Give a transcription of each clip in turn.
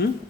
응?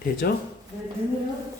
되죠? 네, 되네요.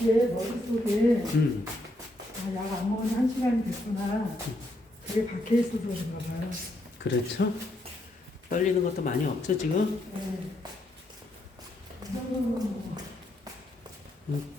이게 머릿속에 음. 아, 약 안 먹은 한 시간이 됐구나. 그게 박혀 있어서 그런가 봐요. 그렇죠? 떨리는 것도 많이 없죠, 지금? 네. 음.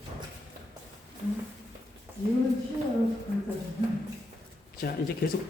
자, 이제 계속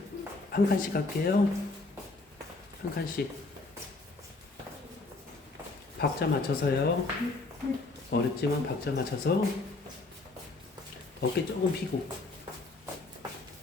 한 칸씩 갈게요. 한 칸씩. 박자 맞춰서요. 어렵지만 박자 맞춰서 어깨 조금 피고.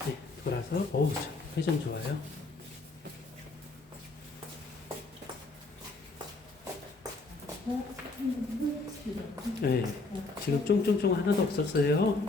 네, 돌아서. 어우, 참, 회전 좋아요. 네, 지금 쫑쫑쫑 하나도 없었어요.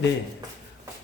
네,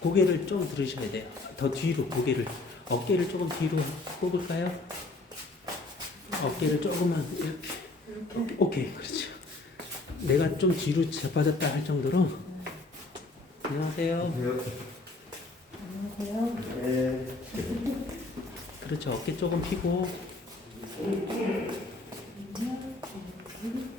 고개를 좀 들으셔야 돼요. 더 뒤로 고개를 어깨를 조금 뒤로 꼽을까요? 어깨를 조금만 이렇게 오케이 그렇죠. 내가 좀 뒤로 자빠졌다 할 정도로 안녕하세요. 안녕하세요. 그렇죠. 어깨 조금 피고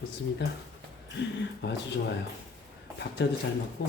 좋습니다. 아주 좋아요. 박자도 잘 맞고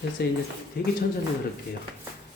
그래서 이제 되게 천천히 걸을게요.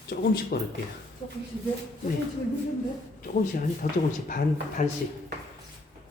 조금씩 걸을게요. 조금씩은 힘든데 조금씩 아니 더 조금씩 반 반씩.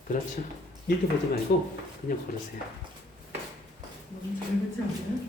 그렇죠. 이렇게 보지 말고 그냥 걸으세요. 너무 잘 듣지 않나요?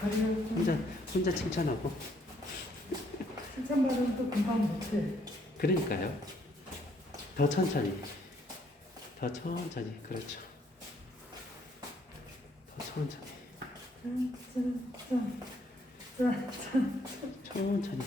다리를 혼자 혼자 칭찬하고 칭찬받으면 또 금방 못해. 그러니까요. 더 천천히. 더 천천히. 그렇죠. 더 천천히. 천천히.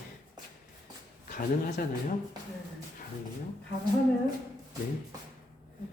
가능하잖아요. 네. 가능해요. 가능하네요. 네.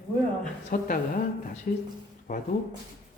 뭐야? 섰다가 다시 와도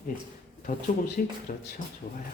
예. 더 조금씩 그렇죠. 좋아요.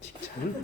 칭찬.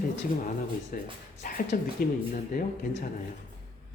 네, 지금 안 하고 있어요. 살짝 느낌은 있는데요. 괜찮아요.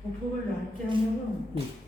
보폭을 얇게 하면은 음.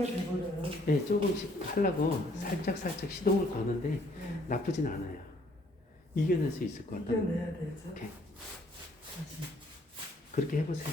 푸츠츠가 돼버려요. 네, 조금씩 하려고 살짝 살짝 시동을 거는데 네. 나쁘진 않아요. 이겨낼 수 있을 것 같아요. 이겨내야 되죠. 오케이. 다시. 그렇게 해보세요.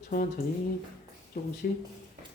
천천히 조금씩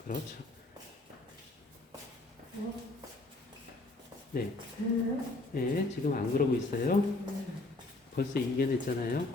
그렇죠. 네, 돼요? 네 지금 안 그러고 있어요. 네. 벌써 이겨냈잖아요.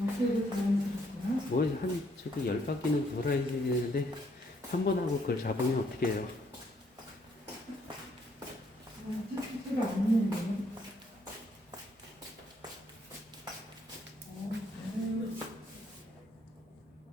어깨를 자연스럽구나. 뭐한 지금 열 바퀴는 돌아야 되는데 한 번 하고 그걸 잡으면 어떻게 해요?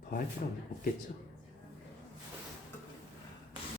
할 필요 없겠죠?